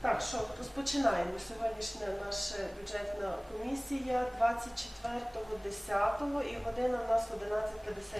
Так, що розпочинаємо сьогоднішня наша бюджетна комісія 24.10 і година у нас 11.55.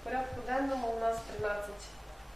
В порядку денному у нас 13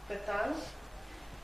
питань.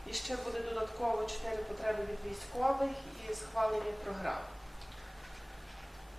І ще буде додатково 4 потреби від військових і схвалення програм.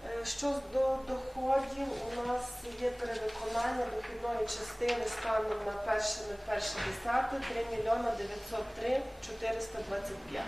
Е, Що до доходів, у нас є перевиконання дохідної частини станом на 1.10 3 мільйона 903 425.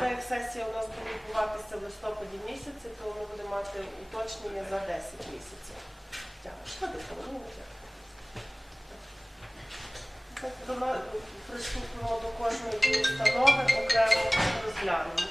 Так як сесія у нас буде відбуватися в листопаді місяці, то ми будемо мати уточнення за 10 місяців. Дякую. Що? Ну, до Приступимо до кожної установи, окремо розглянемо.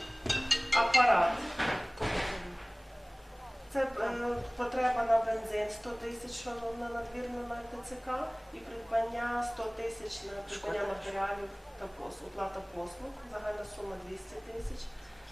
Потреба на бензин 100 тисяч що на надвірну на ТЦК і придбання 100 тисяч на придбання матеріалів та послуг, оплата послуг, загальна сума 200 тисяч.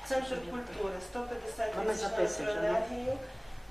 Центр культури 150 тисяч на електроенергію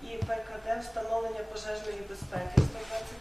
і ПКД встановлення пожежної безпеки 120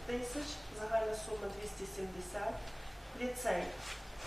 тисяч, загальна сума 270. Ліцей.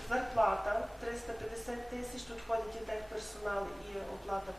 Зарплата 350 тисяч, тут входить і техперсонал, і оплата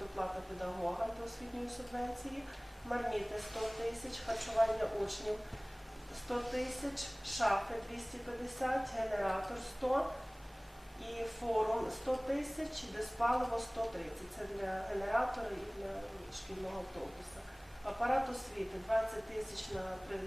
доплата педагога до освітньої субвенції, марміти 100 тисяч, харчування учнів 100 тисяч, шафи 250, генератор 100 і форум 100 тисяч, і безпаливо 130. Це для генератора і для шкільного автобуса. Апарат освіти 20 тисяч на,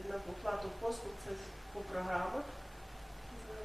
на оплату послуг, це по програмах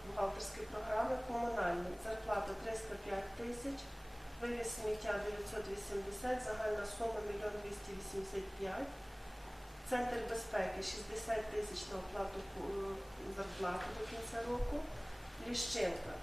бухгалтерські програми, комунальні, зарплата 305 тисяч, вивіз сміття 980, загальна сума 1 285, Центр безпеки 60 тисяч на оплату е, зарплати до кінця року, Ліщенка,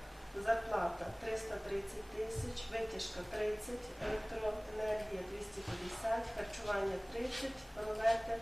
зарплата 330 тисяч, витяжка 30, електроенергія 250, харчування 30, рулети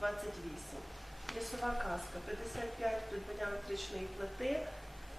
28. Лісова казка 55 придбання електричної плити,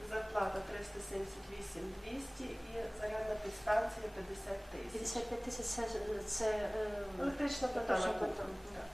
зарплата 378 200 і зарядна підстанція 50 тисяч. 55 тисяч це, це е, Електрична. Так.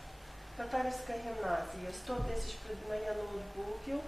Татарівська гімназія 100 тисяч придбання ноутбуків,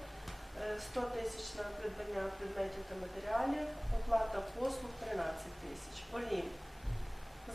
е, 100 тисяч на придбання предметів та матеріалів, оплата послуг 13 тисяч. Олімп.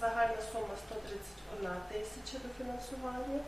Загальна сума 131 тисяча до фінансування.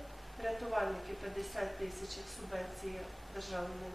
Рятувальники 50 тисяч субвенції державним,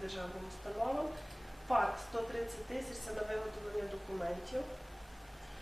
державним установам. Парк 130 тисяч це на виготовлення документів.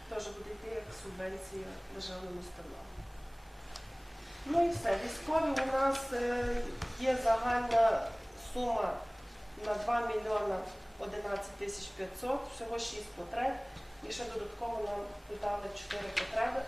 Теж буде йти як субвенція державним установам. Ну і все. Військові у нас е, є загальна сума на 2 мільйона 11 тисяч 500, всього 6 потреб. І ще додатково нам додали 4 потреби.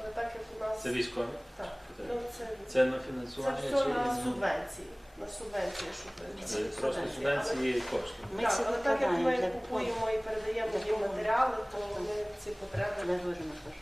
Але так як у нас Це військові? Так. ну, це, Це на це фінансування все на на- субвенції. На субвенції, щоб Це просто субвенції кошти. Ми так, ці але так як викладаємо ми для купуємо і передаємо їм матеріали, то ми ці потреби вижимо теж.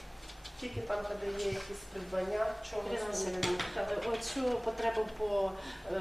тільки там, де є якісь придбання, чогось. Ірина вони- Так. оцю потребу по е,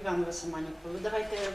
Івану Васиманівку, давайте м,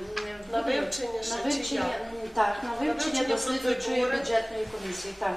На будемо- вивчення на чи вивчення, як? м, так, на вивчення вивчення до слідуючої процедури. бюджетної комісії, так.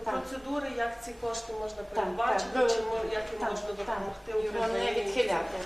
Так. процедури, як ці кошти можна передбачити, чи мо- як їм так, можна так. допомогти у Його не відхиляти.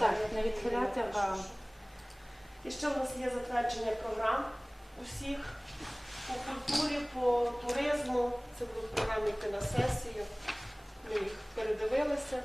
Так, не відхиляти, а І ще в нас є затвердження програм усіх по культурі, по туризму. Це будуть програми йти на сесію. Ми їх передивилися.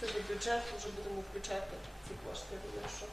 Це до бюджету вже будемо включати ці кошти. Я думаю, що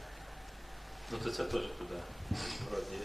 Ну то це теж туди. Вроді,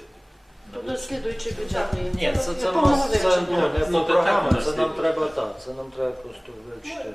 на то до вивчення. слідуючої бюджетної. Ні, це, це, Повного нас це ну, не Ну, по так у це нам є. треба так, це нам треба просто вивчити.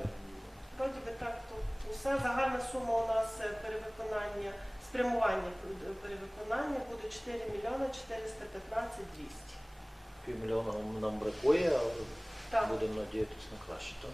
вроді би так, то усе загальна сума у нас е, перевиконання, спрямування е, перевиконання буде 4 мільйони 415 200. Півмільйона нам бракує, але Так. будемо надіятися на краще, так?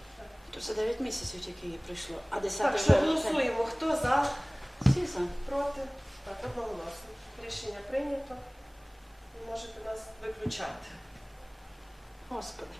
То це 9 місяців тільки їй прийшло, а 10 Так, що голосуємо. Хто за? Всі за. Проти? Так, одноголосно. Рішення прийнято. Ви можете нас виключати. Господи.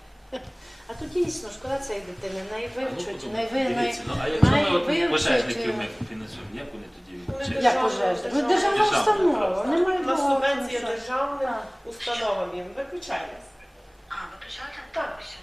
А то дійсно шкода цієї дитини, най А ну, вивчуть, подумай, най ви, най... Дивіться, ну а якщо ми от пожежників ми фінансуємо, як вони тоді відчать? Як пожежна? Ви державна- установа, вони мають На субвенція фінансувати. державним установам їм. Виключайте. А, виключати? Так. Все.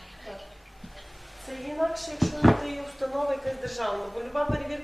Це інакше, якщо не є установа якась державна, бо люба перевірка